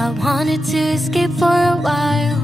I wanted to escape for a while.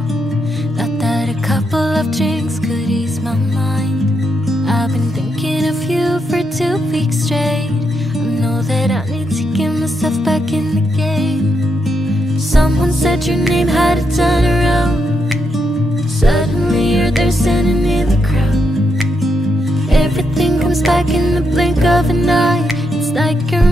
Thought that a couple of drinks could ease my mind. I've been thinking of you for two weeks straight. I know that I need to get myself back in the game. Someone said your name had a turn around. Suddenly you're there standing in the crowd. Everything comes back in the blink of an eye. It's like you're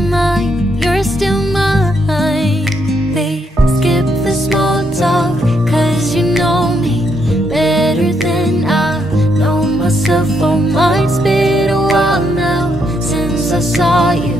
saw you,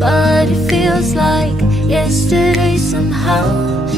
but it feels like yesterday somehow.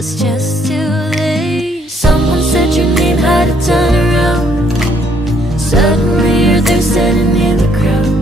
Was just too late. Someone said your name had to turn around. Suddenly you're there standing in the crowd.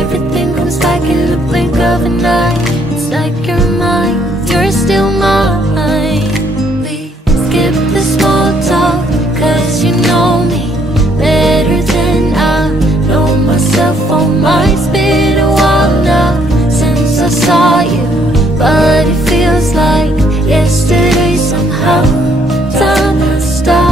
Everything comes back in the blink of an eye. It's like you're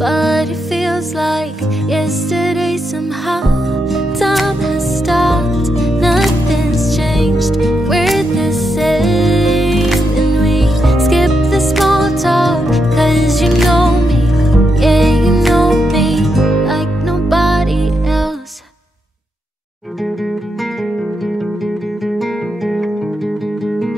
but it feels like yesterday somehow.